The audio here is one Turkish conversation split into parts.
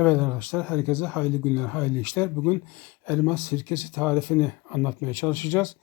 Evet arkadaşlar, herkese hayırlı günler, hayırlı işler. Bugün elmas sirkesi tarifini anlatmaya çalışacağız.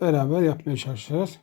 Beraber yapmaya çalışacağız.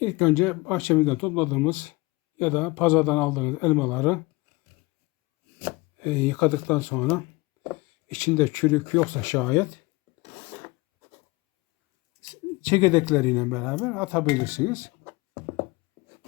İlk önce bahçemizden topladığımız ya da pazardan aldığımız elmaları e, yıkadıktan sonra içinde çürük yoksa şayet çekirdekleriyle beraber atabilirsiniz.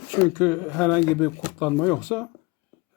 Çünkü herhangi bir kurtlanma yoksa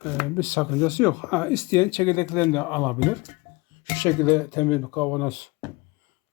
bir sakıncası yok. Ha, isteyen çekirdeklerini de alabilir. Şu şekilde temiz bir kavanoz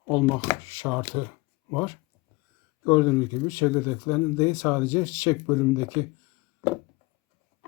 olmak şartı var. Gördüğünüz gibi çekirdeklerin değil sadece çiçek bölümündeki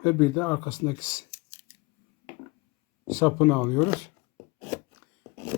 ve bir de arkasındaki sapını alıyoruz.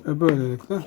Ve böylelikle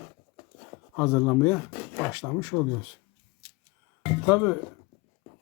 hazırlamaya başlamış oluyoruz. Tabi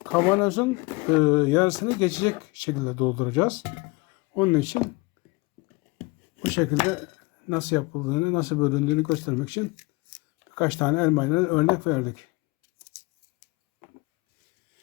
kavanozun e, yarısını geçecek şekilde dolduracağız. Onun için bu şekilde nasıl yapıldığını, nasıl bölündüğünü göstermek için birkaç tane elmayla örnek verdik.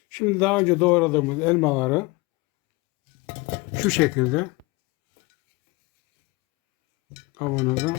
Şimdi daha önce doğradığımız elmaları şu şekilde kavanoza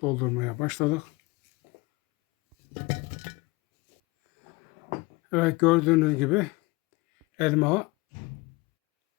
doldurmaya başladık. Evet gördüğünüz gibi elma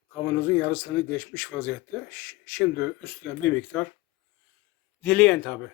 kavanozun yarısını geçmiş vaziyette. Şimdi üstüne bir miktar dileyen tabi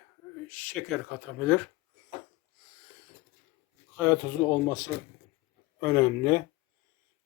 şeker katabilir. Kaya tuzu olması önemli.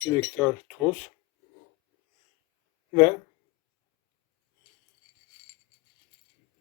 Bir miktar tuz ve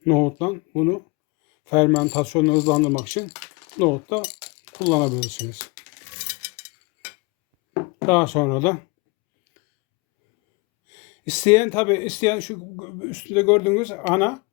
nohuttan bunu fermentasyonu hızlandırmak için nohutta kullanabilirsiniz. Daha sonra da isteyen tabi isteyen şu üstünde gördüğünüz ana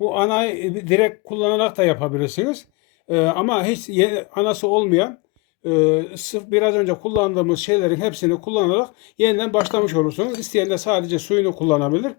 bu anayı direkt kullanarak da yapabilirsiniz. Ee, ama hiç ye- anası olmayan e, sırf biraz önce kullandığımız şeylerin hepsini kullanarak yeniden başlamış olursunuz. İsteyen de sadece suyunu kullanabilir.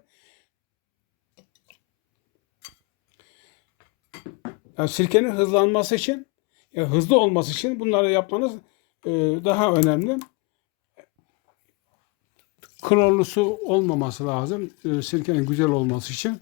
Yani sirkenin hızlanması için, ya hızlı olması için bunları yapmanız e, daha önemli. Klorlu olmaması lazım e, sirkenin güzel olması için.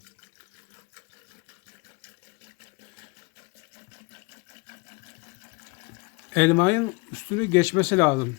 Elmanın üstünü geçmesi lazım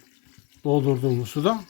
doldurduğumuz suda.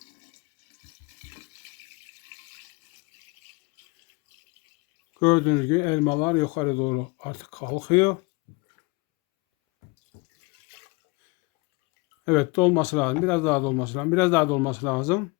Gördüğünüz gibi elmalar yukarı doğru artık kalkıyor. Evet dolması lazım. Biraz daha dolması lazım. Biraz daha dolması lazım.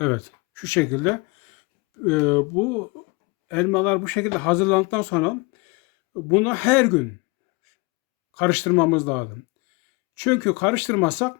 Evet. Şu şekilde e, bu elmalar bu şekilde hazırlandıktan sonra bunu her gün karıştırmamız lazım. Çünkü karıştırmazsak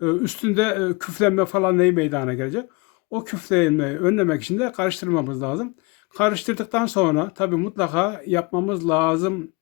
e, üstünde e, küflenme falan neyi meydana gelecek? O küflenmeyi önlemek için de karıştırmamız lazım. Karıştırdıktan sonra tabii mutlaka yapmamız lazım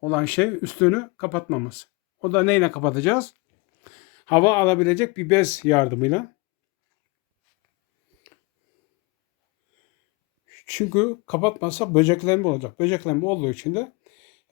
olan şey üstünü kapatmamız. O da neyle kapatacağız? Hava alabilecek bir bez yardımıyla. Çünkü kapatmazsak böceklenme olacak. Böceklenme olduğu için de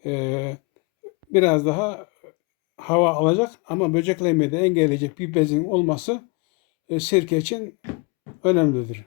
e, biraz daha hava alacak ama böceklenmeyi de engelleyecek bir bezin olması e, sirke için önemlidir.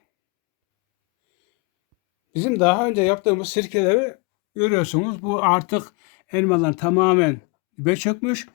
Bizim daha önce yaptığımız sirkeleri görüyorsunuz. Bu artık elmalar tamamen dibe çökmüş.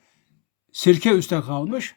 Sirke üstte kalmış.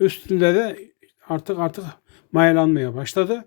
Üstünde de artık artık mayalanmaya başladı.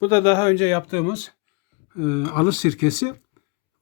Bu da daha önce yaptığımız e, alı sirkesi.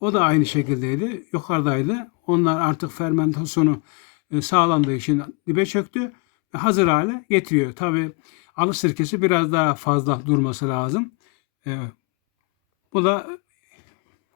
O da aynı şekildeydi. Yukarıdaydı. Onlar artık fermentasyonu e, sağlandığı için dibe çöktü. Ve hazır hale getiriyor. Tabi alı sirkesi biraz daha fazla durması lazım. E, bu da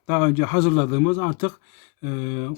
daha önce hazırladığımız artık e,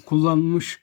kullanmış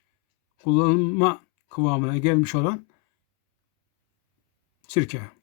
kullanılma kıvamına gelmiş olan sirke.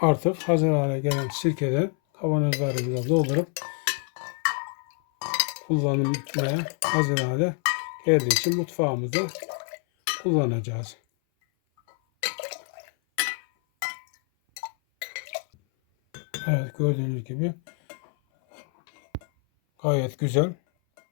Artık hazır hale gelen sirkede kavanozlarımıza doldurup kullanılmaya hazır hale geldiği için mutfağımızda kullanacağız. Evet gördüğünüz gibi gayet güzel.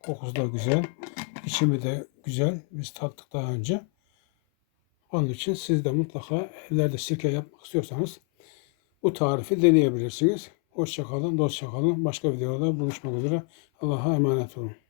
Kokusu da güzel. İçimi de güzel. Biz tattık daha önce. Onun için siz de mutlaka evlerde sirke yapmak istiyorsanız bu tarifi deneyebilirsiniz. Hoşça kalın, dostça kalın. Başka videoda buluşmak üzere. Allah'a emanet olun.